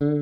Salut,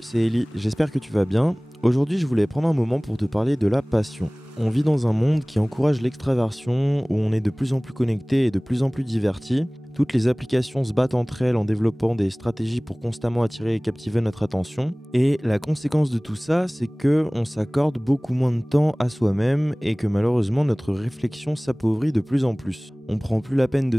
c'est Ellie, j'espère que tu vas bien. Aujourd'hui, je voulais prendre un moment pour te parler de la passion. On vit dans un monde qui encourage l'extraversion, où on est de plus en plus connecté et de plus en plus diverti. Toutes les applications se battent entre elles en développant des stratégies pour constamment attirer et captiver notre attention. Et la conséquence de tout ça, c'est que on s'accorde beaucoup moins de temps à soi-même et que malheureusement notre réflexion s'appauvrit de plus en plus. On prend plus la peine de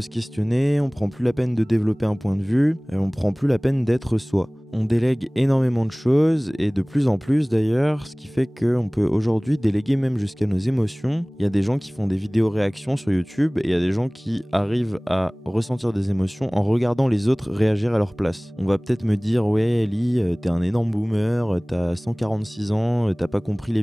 se questionner, on prend plus la peine de développer un point de vue, et on prend plus la peine d'être soi on délègue énormément de choses et de plus en plus d'ailleurs, ce qui fait qu'on peut aujourd'hui déléguer même jusqu'à nos émotions. Il y a des gens qui font des vidéos réactions sur YouTube et il y a des gens qui arrivent à ressentir des émotions en regardant les autres réagir à leur place. On va peut-être me dire ouais Ellie, euh, t'es un énorme boomer, t'as 146 ans, euh, t'as pas compris les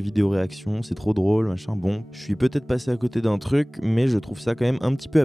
vidéos réactions, c'est trop drôle, machin. Bon, je suis peut-être passé à côté d'un truc, mais je trouve ça quand même un petit peu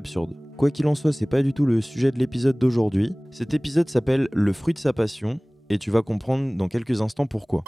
Quoi qu'il en soit, c'est pas du tout le sujet de l'épisode d'aujourd'hui. Cet épisode s'appelle Le fruit de sa passion et tu vas comprendre dans quelques instants pourquoi.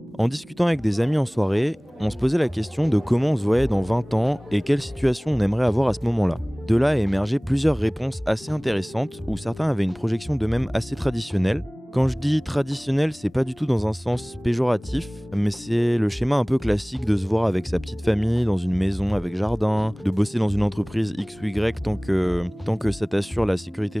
En discutant avec des amis en soirée, on se posait la question de comment on se voyait dans 20 ans et quelle situation on aimerait avoir à ce moment-là. De là est émergé plusieurs réponses assez intéressantes où certains avaient une projection d'eux-mêmes assez traditionnelle, quand je dis traditionnel, c'est pas du tout dans un sens péjoratif, mais c'est le schéma un peu classique de se voir avec sa petite famille dans une maison avec jardin, de bosser dans une entreprise X ou Y tant que, tant que ça t'assure la sécurité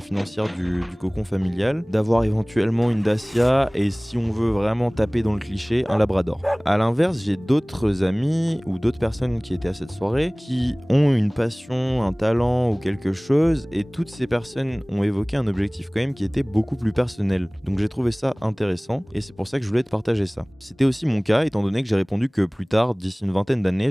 financière du, cocon familial, d'avoir éventuellement une Dacia et si on veut vraiment taper dans le cliché, un Labrador. A l'inverse, j'ai d'autres amis ou d'autres personnes qui étaient à cette soirée qui ont une passion, un talent ou quelque chose et toutes ces personnes ont évoqué un objectif quand même qui était beaucoup plus personnel. J'ai trouvé ça intéressant et c'est pour ça que je voulais te partager ça. C'était aussi mon cas étant donné que j'ai répondu que plus tard, d'ici une vingtaine d'années,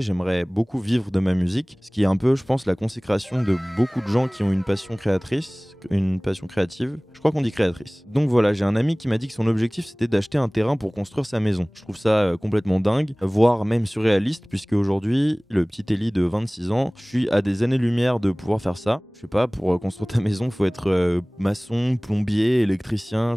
j'aimerais beaucoup vivre de ma musique, ce qui est un peu, je pense, la consécration de beaucoup de gens qui ont une passion créatrice, une passion créative. Je crois qu'on dit créatrice. Donc voilà, j'ai un ami qui m'a dit que son objectif c'était d'acheter un terrain pour construire sa maison. Je trouve ça euh, complètement dingue, voire même surréaliste, puisque aujourd'hui, le petit Ellie de 26 ans, je suis à des années-lumière de pouvoir faire ça. Je sais pas, pour euh, construire ta maison, il faut être euh, maçon, plombier, électricien,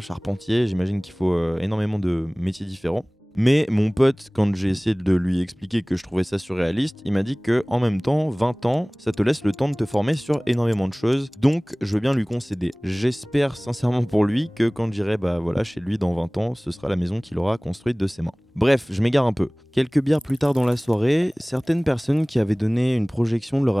charpentier J'imagine qu'il faut énormément de métiers différents. Mais mon pote, quand j'ai essayé de lui expliquer que je trouvais ça surréaliste, il m'a dit que en même temps, 20 ans, ça te laisse le temps de te former sur énormément de choses. Donc, je veux bien lui concéder. J'espère sincèrement pour lui que quand j'irai bah voilà chez lui dans 20 ans, ce sera la maison qu'il aura construite de ses mains. Bref, je m'égare un peu. Quelques bières plus tard dans la soirée, certaines personnes qui avaient donné une projection de leur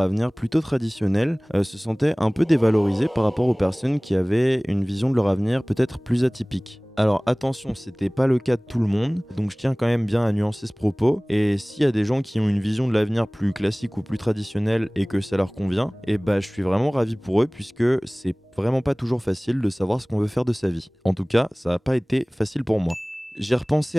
avenir plutôt traditionnelle euh, se sentaient un peu dévalorisées par rapport aux personnes qui avaient une vision de leur avenir peut-être plus atypique. Alors attention, c'était pas le cas de tout le monde, donc je tiens quand même bien à nuancer ce propos. Et s'il y a des gens qui ont une vision de l'avenir plus classique ou plus traditionnelle et que ça leur convient, et eh bah je suis vraiment ravi pour eux puisque c'est vraiment pas toujours facile de savoir ce qu'on veut faire de sa vie. En tout cas, ça n'a pas été facile pour moi. J'ai repensé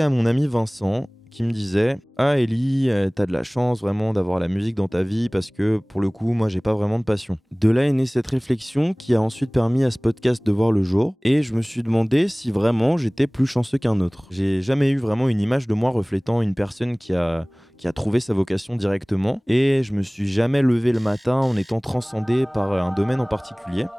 à mon ami Vincent qui me disait Ah Ellie, euh, t'as de la chance vraiment d'avoir la musique dans ta vie parce que pour le coup, moi j'ai pas vraiment de passion. De là est née cette réflexion qui a ensuite permis à ce podcast de voir le jour et je me suis demandé si vraiment j'étais plus chanceux qu'un autre. J'ai jamais eu vraiment une image de moi reflétant une personne qui a qui a trouvé sa vocation directement et je me suis jamais levé le matin en étant transcendé par un domaine en particulier.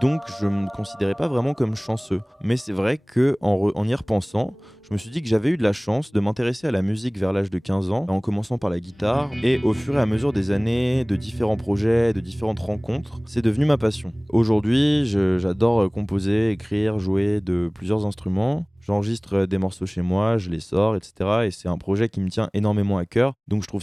Donc je me considérais pas vraiment comme chanceux. Mais c'est vrai que en, en y repensant, je me suis dit que j'avais eu de la chance de m'intéresser à la musique vers l'âge de 15 ans, en commençant par la guitare, et au fur et à mesure des années, de différents projets, de différentes rencontres, c'est devenu ma passion. Aujourd'hui, j'adore composer, écrire, jouer de plusieurs instruments. J'enregistre des morceaux chez moi, je les sors, etc. Et c'est un projet qui me tient énormément à cœur. Donc je trouve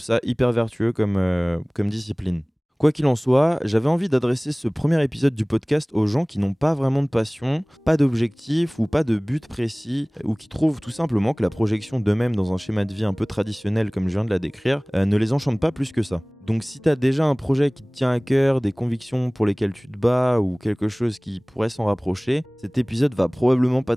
ça hyper vertueux comme, euh, comme discipline. Quoi qu'il en soit, j'avais envie d'adresser ce premier épisode du podcast aux gens qui n'ont pas vraiment de passion, pas d'objectif ou pas de but précis, ou qui trouvent tout simplement que la projection d'eux-mêmes dans un schéma de vie un peu traditionnel comme je viens de la décrire euh, ne les enchante pas plus que ça. Donc si tu as déjà un projet qui te tient à cœur, des convictions pour lesquelles tu te bats ou quelque chose qui pourrait s'en rapprocher, cet épisode va probablement pas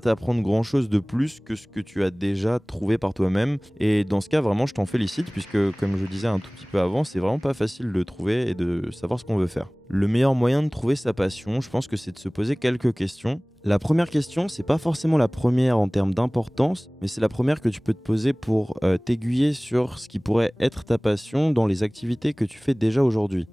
t'apprendre grand-chose de plus que ce que tu as déjà trouvé par toi-même. Et dans ce cas, vraiment, je t'en félicite puisque comme je disais un tout petit peu avant, c'est vraiment pas facile de trouver et de savoir ce qu'on veut faire. Le meilleur moyen de trouver sa passion, je pense que c'est de se poser quelques questions. La première question, c'est pas forcément la première en termes d'importance, mais c'est la première que tu peux te poser pour euh, t'aiguiller sur ce qui pourrait être ta passion dans les activités que tu fais déjà aujourd'hui.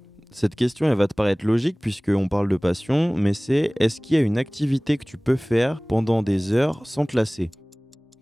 Cette question, elle va te paraître logique puisqu'on parle de passion, mais c'est est-ce qu'il y a une activité que tu peux faire pendant des heures sans te lasser?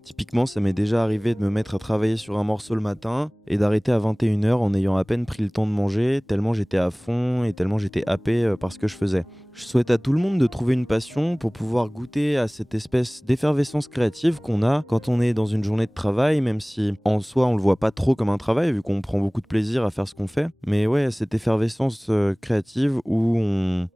Typiquement, ça m'est déjà arrivé de me mettre à travailler sur un morceau le matin et d'arrêter à 21h en ayant à peine pris le temps de manger, tellement j'étais à fond et tellement j'étais happé euh, par ce que je faisais. Je souhaite à tout le monde de trouver une passion pour pouvoir goûter à cette espèce d'effervescence créative qu'on a quand on est dans une journée de travail, même si en soi on le voit pas trop comme un travail vu qu'on prend beaucoup de plaisir à faire ce qu'on fait. Mais ouais, cette effervescence euh, créative où on,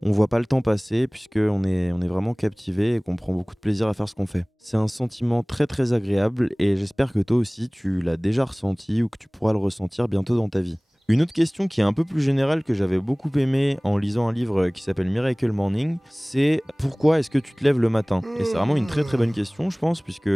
on voit pas le temps passer puisqu'on on est vraiment captivé et qu'on prend beaucoup de plaisir à faire ce qu'on fait. C'est un sentiment très très agréable et j'espère que toi aussi tu l'as déjà ressenti ou que tu pourras le ressentir bientôt dans ta vie. Une autre question qui est un peu plus générale que j'avais beaucoup aimé en lisant un livre qui s'appelle Miracle Morning, c'est pourquoi est-ce que tu te lèves le matin? Et c'est vraiment une très très bonne question, je pense, puisque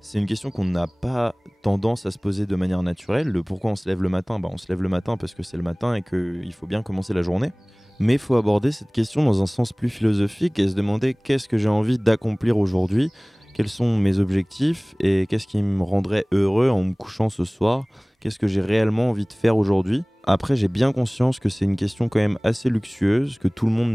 c'est une question qu'on n'a pas tendance à se poser de manière naturelle. Le pourquoi on se lève le matin bah, On se lève le matin parce que c'est le matin et qu'il faut bien commencer la journée. Mais il faut aborder cette question dans un sens plus philosophique et se demander qu'est-ce que j'ai envie d'accomplir aujourd'hui? Quels sont mes objectifs et qu'est-ce qui me rendrait heureux en me couchant ce soir, qu'est-ce que j'ai réellement envie de faire aujourd'hui? Après, j'ai bien conscience que c'est une question quand même assez luxueuse, que tout le monde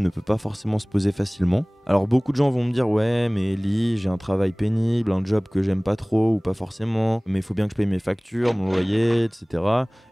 ne peut pas forcément se poser facilement. Alors beaucoup de gens vont me dire ouais mais Ellie, j'ai un travail pénible, un job que j'aime pas trop ou pas forcément, mais il faut bien que je paye mes factures, mon loyer, etc.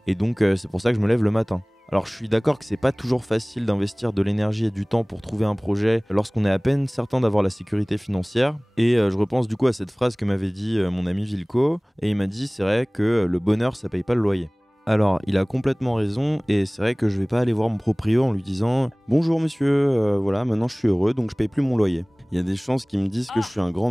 Et donc euh, c'est pour ça que je me lève le matin. Alors je suis d'accord que c'est pas toujours facile d'investir de l'énergie et du temps pour trouver un projet lorsqu'on est à peine certain d'avoir la sécurité financière. Et euh, je repense du coup à cette phrase que m'avait dit euh, mon ami Vilco, et il m'a dit c'est vrai que le bonheur ça paye pas le loyer. Alors, il a complètement raison, et c'est vrai que je vais pas aller voir mon proprio en lui disant Bonjour monsieur, euh, voilà, maintenant je suis heureux donc je paye plus mon loyer. Il y a des chances qu'il me disent que je suis un grand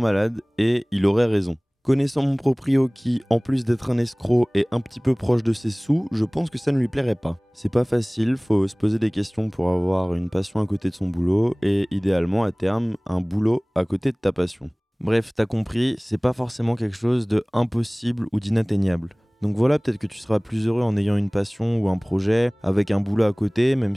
malade, et il aurait raison. Connaissant mon proprio qui, en plus d'être un escroc, est un petit peu proche de ses sous, je pense que ça ne lui plairait pas. C'est pas facile, faut se poser des questions pour avoir une passion à côté de son boulot et idéalement à terme un boulot à côté de ta passion. Bref, t'as compris, c'est pas forcément quelque chose de impossible ou d'inatteignable. Donc voilà, peut-être que tu seras plus heureux en ayant une passion ou un projet avec un boulot à côté, même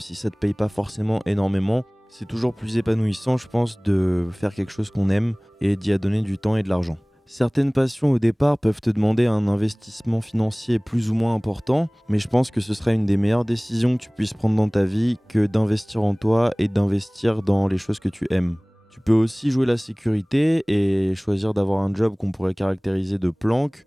si ça te paye pas forcément énormément. C'est toujours plus épanouissant, je pense, de faire quelque chose qu'on aime et d'y donner du temps et de l'argent. Certaines passions au départ peuvent te demander un investissement financier plus ou moins important, mais je pense que ce sera une des meilleures décisions que tu puisses prendre dans ta vie que d'investir en toi et d'investir dans les choses que tu aimes. Tu peux aussi jouer la sécurité et choisir d'avoir un job qu'on pourrait caractériser de planque,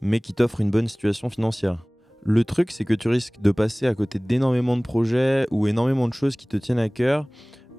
mais qui t'offre une bonne situation financière. Le truc, c'est que tu risques de passer à côté d'énormément de projets ou énormément de choses qui te tiennent à cœur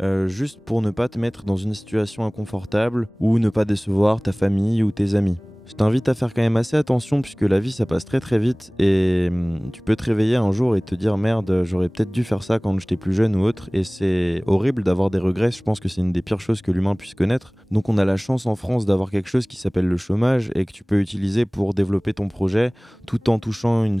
euh, juste pour ne pas te mettre dans une situation inconfortable ou ne pas décevoir ta famille ou tes amis. Je t'invite à faire quand même assez attention puisque la vie ça passe très très vite et hum, tu peux te réveiller un jour et te dire merde j'aurais peut-être dû faire ça quand j'étais plus jeune ou autre et c'est horrible d'avoir des regrets, je pense que c'est une des pires choses que l'humain puisse connaître. Donc on a la chance en France d'avoir quelque chose qui s'appelle le chômage et que tu peux utiliser pour développer ton projet tout en touchant une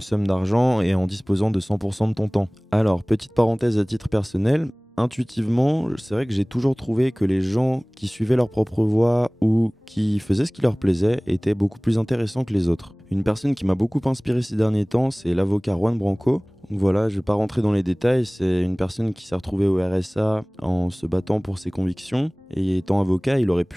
somme d'argent et en disposant de 100% de ton temps. Alors petite parenthèse à titre personnel, intuitivement, c'est vrai que j'ai toujours trouvé que les gens qui suivaient leur propre voie ou qui faisaient ce qui leur plaisait étaient beaucoup plus intéressants que les autres. Une personne qui m'a beaucoup inspiré ces derniers temps, c'est l'avocat Juan Branco. voilà, je vais pas rentrer dans les détails, c'est une personne qui s'est retrouvée au RSA en se battant pour ses convictions et étant avocat, il aurait pu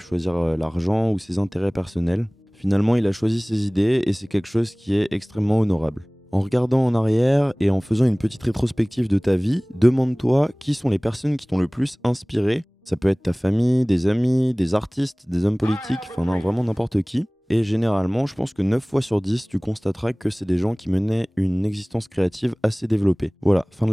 choisir euh, l'argent ou ses intérêts personnels. Finalement, il a choisi ses idées et c'est quelque chose qui est extrêmement honorable. En regardant en arrière et en faisant une petite rétrospective de ta vie, demande-toi qui sont les personnes qui t'ont le plus inspiré. Ça peut être ta famille, des amis, des artistes, des hommes politiques, enfin non, vraiment n'importe qui. Et généralement, je pense que 9 fois sur 10, tu constateras que c'est des gens qui menaient une existence créative assez développée. Voilà, fin de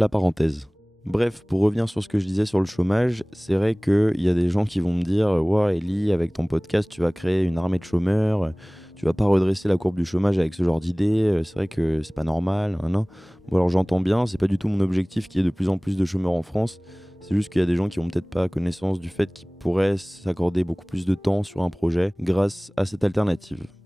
la parenthèse. Bref, pour revenir sur ce que je disais sur le chômage, c'est vrai qu'il y a des gens qui vont me dire Ouais, Ellie, avec ton podcast, tu vas créer une armée de chômeurs tu vas pas redresser la courbe du chômage avec ce genre d'idée, euh, c'est vrai que c'est pas normal. Hein, bon, alors j'entends bien, c'est pas du tout mon objectif qu'il y ait de plus en plus de chômeurs en France. C'est juste qu'il y a des gens qui ont peut-être pas connaissance du fait qu'ils pourraient s'accorder beaucoup plus de temps sur un projet grâce à cette alternative.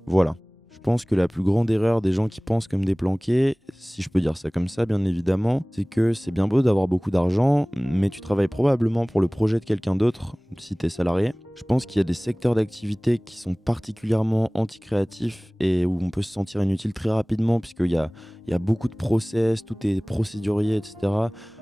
Voilà. Je pense que la plus grande erreur des gens qui pensent comme des planqués, si je peux dire ça comme ça bien évidemment, c'est que c'est bien beau d'avoir beaucoup d'argent, mais tu travailles probablement pour le projet de quelqu'un d'autre si tu es salarié. Je pense qu'il y a des secteurs d'activité qui sont particulièrement anti-créatifs et où on peut se sentir inutile très rapidement puisqu'il y a, y a beaucoup de process, tout est procédurier, etc.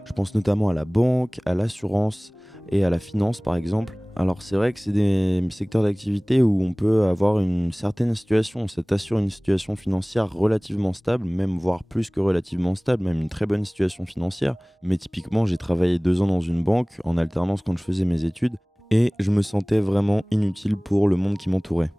Je pense notamment à la banque, à l'assurance et à la finance par exemple. Alors c'est vrai que c'est des secteurs d'activité où on peut avoir une certaine situation, ça t'assure une situation financière relativement stable, même voire plus que relativement stable, même une très bonne situation financière. Mais typiquement j'ai travaillé deux ans dans une banque en alternance quand je faisais mes études et je me sentais vraiment inutile pour le monde qui m'entourait.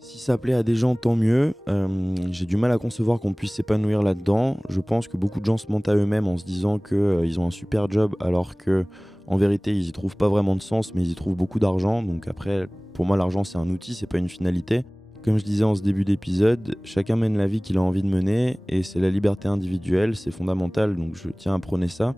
Si ça plaît à des gens, tant mieux. Euh, j'ai du mal à concevoir qu'on puisse s'épanouir là-dedans. Je pense que beaucoup de gens se mentent à eux-mêmes en se disant qu'ils ont un super job alors que en vérité ils y trouvent pas vraiment de sens mais ils y trouvent beaucoup d'argent. Donc après, pour moi l'argent c'est un outil, c'est pas une finalité. Comme je disais en ce début d'épisode, chacun mène la vie qu'il a envie de mener et c'est la liberté individuelle, c'est fondamental donc je tiens à prôner ça.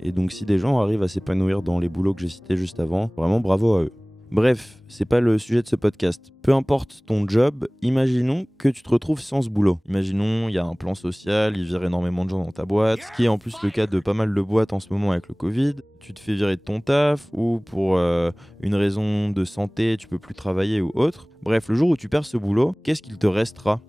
Et donc si des gens arrivent à s'épanouir dans les boulots que j'ai cités juste avant, vraiment bravo à eux. Bref, c'est pas le sujet de ce podcast. Peu importe ton job, imaginons que tu te retrouves sans ce boulot. Imaginons, il y a un plan social, il vire énormément de gens dans ta boîte, ce qui est en plus le cas de pas mal de boîtes en ce moment avec le Covid. Tu te fais virer de ton taf ou pour euh, une raison de santé, tu peux plus travailler ou autre. Bref, le jour où tu perds ce boulot, qu'est-ce qu'il te restera?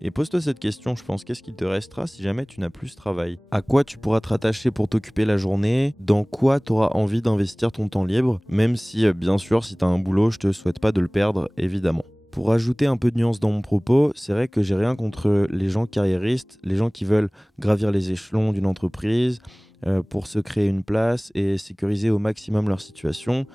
Et pose-toi cette question, je pense, qu'est-ce qu'il te restera si jamais tu n'as plus ce travail? À quoi tu pourras te rattacher pour t'occuper la journée? Dans quoi tu auras envie d'investir ton temps libre? Même si, euh, bien sûr, si tu as un boulot, je te souhaite pas de le perdre, évidemment. Pour ajouter un peu de nuance dans mon propos, c'est vrai que j'ai rien contre les gens carriéristes, les gens qui veulent gravir les échelons d'une entreprise euh, pour se créer une place et sécuriser au maximum leur situation.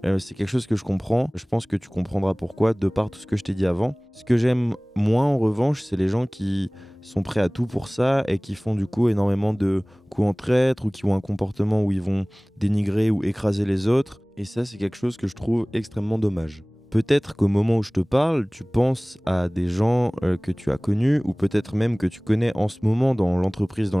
Euh, c'est quelque chose que je comprends. Je pense que tu comprendras pourquoi de par tout ce que je t'ai dit avant. Ce que j'aime moins en revanche, c'est les gens qui sont prêts à tout pour ça et qui font du coup énormément de coups en traître ou qui ont un comportement où ils vont dénigrer ou écraser les autres. Et ça, c'est quelque chose que je trouve extrêmement dommage. Peut-être qu'au moment où je te parle, tu penses à des gens euh, que tu as connus ou peut-être même que tu connais en ce moment dans l'entreprise dans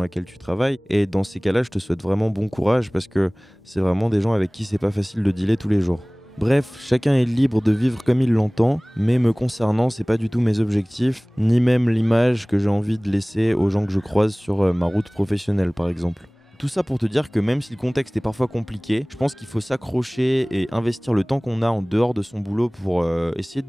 laquelle tu travailles. Et dans ces cas-là, je te souhaite vraiment bon courage parce que c'est vraiment des gens avec qui c'est pas facile de dealer tous les jours. Bref, chacun est libre de vivre comme il l'entend, mais me concernant, c'est pas du tout mes objectifs, ni même l'image que j'ai envie de laisser aux gens que je croise sur euh, ma route professionnelle par exemple. Tout ça pour te dire que même si le contexte est parfois compliqué, je pense qu'il faut s'accrocher et investir le temps qu'on a en dehors de son boulot pour euh, essayer de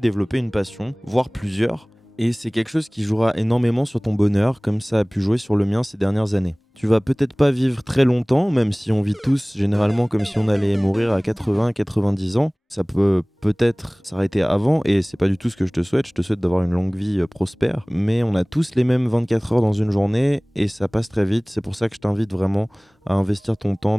développer une passion, voire plusieurs. Et c'est quelque chose qui jouera énormément sur ton bonheur, comme ça a pu jouer sur le mien ces dernières années. Tu vas peut-être pas vivre très longtemps, même si on vit tous généralement comme si on allait mourir à 80-90 ans. Ça peut peut-être s'arrêter avant, et c'est pas du tout ce que je te souhaite. Je te souhaite d'avoir une longue vie euh, prospère. Mais on a tous les mêmes 24 heures dans une journée, et ça passe très vite. C'est pour ça que je t'invite vraiment à investir ton temps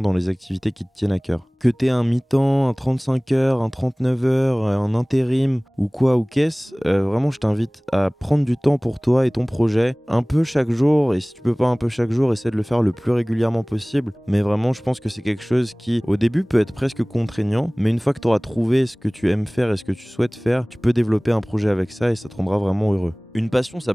dans les activités qui te tiennent à cœur. Que tu aies un mi-temps, un 35 heures, un 39 heures, un intérim ou quoi ou qu'est-ce, euh, vraiment je t'invite à prendre du temps pour toi et ton projet, un peu chaque jour, et si tu peux pas un peu chaque jour, essaie de le faire le plus régulièrement possible. Mais vraiment, je pense que c'est quelque chose qui, au début, peut être presque contraignant, mais une fois que tu auras trouvé ce que tu aimes faire et ce que tu souhaites faire, tu peux développer un projet avec ça et ça te rendra vraiment heureux. Une passion, ça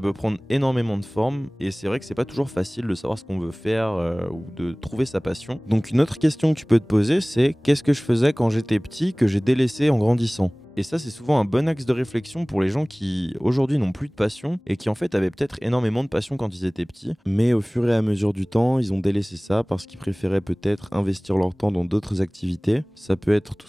peut prendre énormément de formes et c'est vrai que c'est pas toujours facile de savoir ce qu'on veut faire euh, ou de trouver sa passion. Donc une autre question que tu peux te poser, c'est qu'est-ce que je faisais quand j'étais petit que j'ai délaissé en grandissant? Et ça, c'est souvent un bon axe de réflexion pour les gens qui aujourd'hui n'ont plus de passion et qui en fait avaient peut-être énormément de passion quand ils étaient petits, mais au fur et à mesure du temps, ils ont délaissé ça parce qu'ils préféraient peut-être investir leur temps dans d'autres activités. Ça peut être tout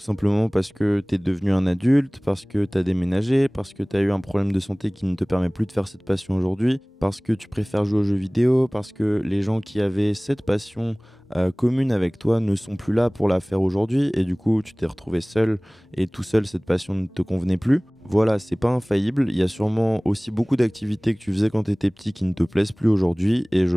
simplement parce que tu es devenu un adulte, parce que tu as déménagé, parce que tu as eu un problème de santé qui ne te permet plus de faire cette passion aujourd'hui, parce que tu préfères jouer aux jeux vidéo, parce que les gens qui avaient cette passion euh, communes avec toi ne sont plus là pour la faire aujourd'hui et du coup tu t'es retrouvé seul et tout seul cette passion ne te convenait plus. Voilà, c'est pas infaillible, il y a sûrement aussi beaucoup d'activités que tu faisais quand tu étais petit qui ne te plaisent plus aujourd'hui et je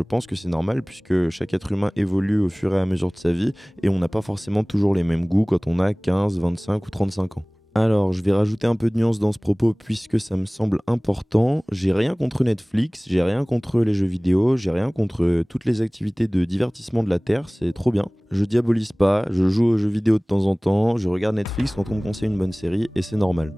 pense que c'est normal puisque chaque être humain évolue au fur et à mesure de sa vie et on n'a pas forcément toujours les mêmes goûts quand on a 15, 25 ou 35 ans. Alors, je vais rajouter un peu de nuance dans ce propos puisque ça me semble important. J'ai rien contre Netflix, j'ai rien contre les jeux vidéo, j'ai rien contre toutes les activités de divertissement de la Terre, c'est trop bien. Je diabolise pas, je joue aux jeux vidéo de temps en temps, je regarde Netflix quand on me conseille une bonne série et c'est normal.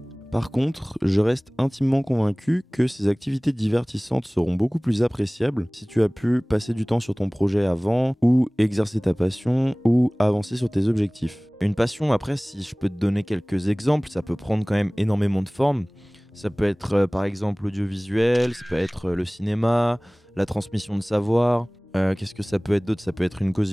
Par contre, je reste intimement convaincu que ces activités divertissantes seront beaucoup plus appréciables si tu as pu passer du temps sur ton projet avant, ou exercer ta passion, ou avancer sur tes objectifs. Une passion, après, si je peux te donner quelques exemples, ça peut prendre quand même énormément de formes. Ça peut être euh, par exemple l'audiovisuel, ça peut être euh, le cinéma, la transmission de savoir, euh, qu'est-ce que ça peut être d'autre? Ça peut être une cause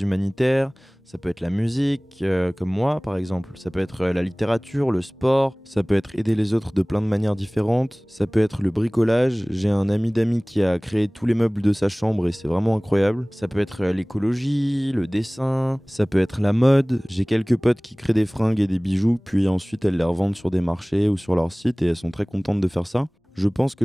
humanitaire, ça peut être la musique, euh, comme moi par exemple, ça peut être euh, la littérature, le sport, ça peut être aider les autres de plein de manières différentes, ça peut être le bricolage. J'ai un ami d'amis qui a créé tous les meubles de sa chambre et c'est vraiment incroyable. Ça peut être l'écologie, le dessin, ça peut être la mode. J'ai quelques potes qui créent des fringues et des bijoux, puis ensuite elles les revendent sur des marchés ou sur leur site et elles sont très contentes de faire ça. Je pense que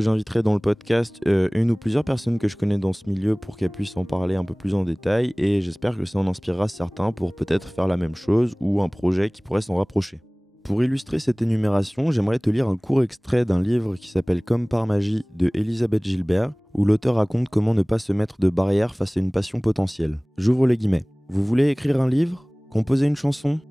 j'inviterai dans le podcast euh, une ou plusieurs personnes que je connais dans ce milieu pour qu'elles puissent en parler un peu plus en détail et j'espère que ça en inspirera certains pour peut-être faire la même chose ou un projet qui pourrait s'en rapprocher. Pour illustrer cette énumération, j'aimerais te lire un court extrait d'un livre qui s'appelle Comme par magie de Elisabeth Gilbert, où l'auteur raconte comment ne pas se mettre de barrière face à une passion potentielle. J'ouvre les guillemets. Vous voulez écrire un livre? Composer une chanson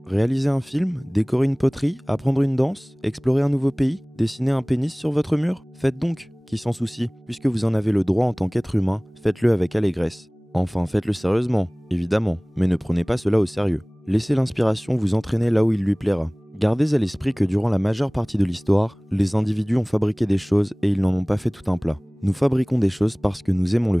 Réaliser un film Décorer une poterie Apprendre une danse Explorer un nouveau pays Dessiner un pénis sur votre mur? Faites donc, qui s'en soucie, puisque vous en avez le droit en tant qu'être humain, faites-le avec allégresse. Enfin, faites-le sérieusement, évidemment, mais ne prenez pas cela au sérieux. Laissez l'inspiration vous entraîner là où il lui plaira. Gardez à l'esprit que durant la majeure partie de l'histoire, les individus ont fabriqué des choses et ils n'en ont pas fait tout un plat. Nous fabriquons des choses parce que nous aimons le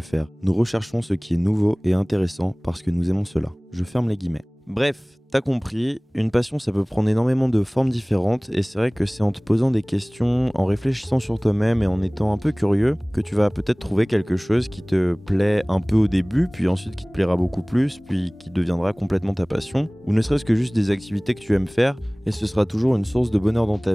faire. Nous recherchons ce qui est nouveau et intéressant parce que nous aimons cela. Je ferme les guillemets. Bref, t'as compris, une passion ça peut prendre énormément de formes différentes et c'est vrai que c'est en te posant des questions, en réfléchissant sur toi-même et en étant un peu curieux que tu vas peut-être trouver quelque chose qui te plaît un peu au début, puis ensuite qui te plaira beaucoup plus, puis qui deviendra complètement ta passion, ou ne serait-ce que juste des activités que tu aimes faire et ce sera toujours une source de bonheur dans ta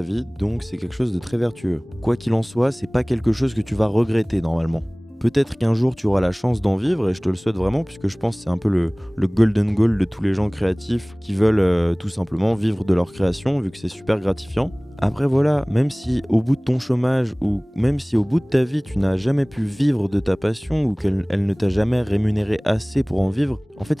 vie, donc c'est quelque chose de très vertueux. Quoi qu'il en soit, c'est pas quelque chose que tu vas regretter normalement. Peut-être qu'un jour tu auras la chance d'en vivre et je te le souhaite vraiment puisque je pense que c'est un peu le, golden goal de tous les gens créatifs qui veulent euh, tout simplement vivre de leur création vu que c'est super gratifiant. Après voilà, même si au bout de ton chômage ou même si au bout de ta vie tu n'as jamais pu vivre de ta passion ou qu'elle ne t'a jamais rémunéré assez pour en vivre, en fait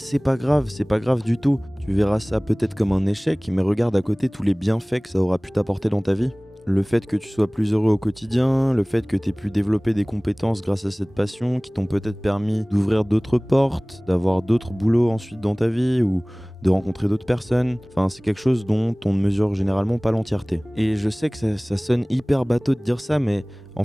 c'est pas grave, c'est pas grave du tout. Tu verras ça peut-être comme un échec, mais regarde à côté tous les bienfaits que ça aura pu t'apporter dans ta vie le fait que tu sois plus heureux au quotidien, le fait que tu aies pu développer des compétences grâce à cette passion qui t'ont peut-être permis d'ouvrir d'autres portes, d'avoir d'autres boulots ensuite dans ta vie ou de rencontrer d'autres personnes. Enfin, c'est quelque chose dont on ne mesure généralement pas l'entièreté. Et je sais que ça, ça, sonne hyper bateau de dire ça, mais en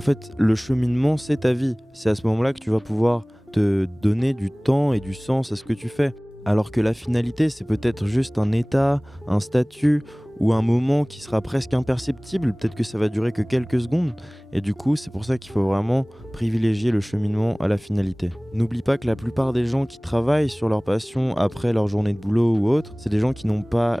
fait, le cheminement, c'est ta vie. C'est à ce moment-là que tu vas pouvoir te donner du temps et du sens à ce que tu fais. Alors que la finalité, c'est peut-être juste un état, un statut ou un moment qui sera presque imperceptible, peut-être que ça va durer que quelques secondes, et du coup c'est pour ça qu'il faut vraiment privilégier le cheminement à la finalité. N'oublie pas que la plupart des gens qui travaillent sur leur passion après leur journée de boulot ou autre, c'est des gens qui n'ont pas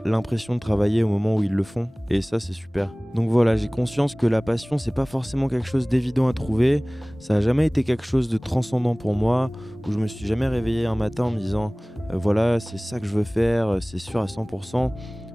l'impression de travailler au moment où ils le font, et ça c'est super. Donc voilà, j'ai conscience que la passion c'est pas forcément quelque chose d'évident à trouver, ça a jamais été quelque chose de transcendant pour moi, où je me suis jamais réveillé un matin en me disant euh, voilà c'est ça que je veux faire, c'est sûr à 100%.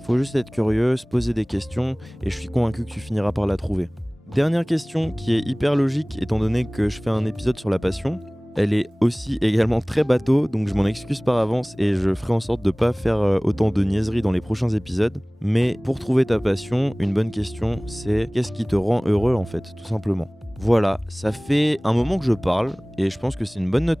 Faut juste être curieux, se poser des questions, et je suis convaincu que tu finiras par la trouver. Dernière question qui est hyper logique étant donné que je fais un épisode sur la passion. Elle est aussi également très bateau, donc je m'en excuse par avance et je ferai en sorte de ne pas faire euh, autant de niaiseries dans les prochains épisodes. Mais pour trouver ta passion, une bonne question, c'est qu'est-ce qui te rend heureux en fait, tout simplement? Voilà, ça fait un moment que je parle et je pense que c'est une bonne note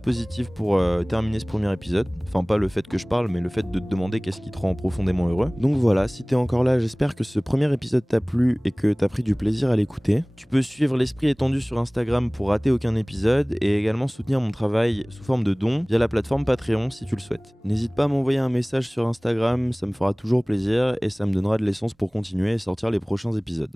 positive pour euh, terminer ce premier épisode. Enfin, pas le fait que je parle, mais le fait de te demander qu'est-ce qui te rend profondément heureux. Donc voilà, si t'es encore là, j'espère que ce premier épisode t'a plu et que t'as pris du plaisir à l'écouter. Tu peux suivre l'esprit étendu sur Instagram pour rater aucun épisode et également soutenir mon travail sous forme de don via la plateforme Patreon si tu le souhaites. N'hésite pas à m'envoyer un message sur Instagram, ça me fera toujours plaisir et ça me donnera de l'essence pour continuer et sortir les prochains épisodes.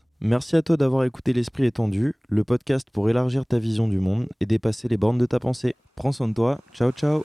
Merci à toi d'avoir écouté l'esprit étendu, le pour élargir ta vision du monde et dépasser les bornes de ta pensée. Prends soin de toi. Ciao, ciao.